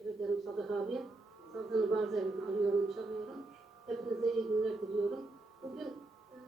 teşekkür ederim Sadık abi. Sazını bazen alıyorum, çalıyorum. Hepinize iyi günler diliyorum. Bugün e,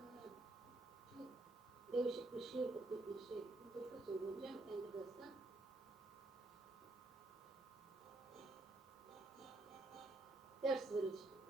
değişik bir şiir bir şey, bir türkü söyleyeceğim kendi bestem. Ders vereceğim.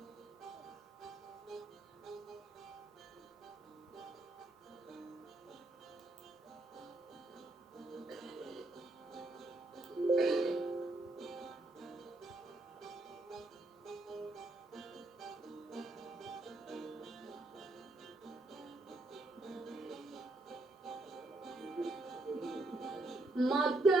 madde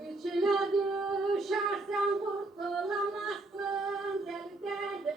İçine düşersen kurtulamazsın deli deli.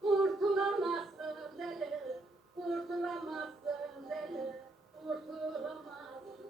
Kurtulamazsın deli. Kurtulamazsın deli. Kurtulamazsın.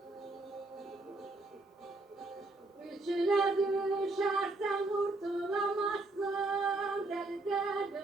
İçine düşersen kurtulamazsın deli deli.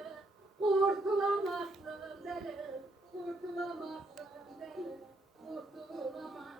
Kurtulamazsın deli. Kurtulamazsın deli. Kurtulamazsın.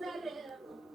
better.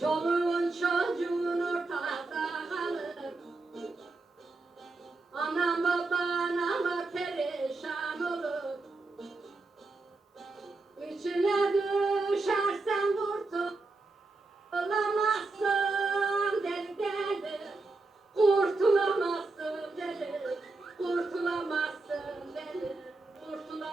Çoluk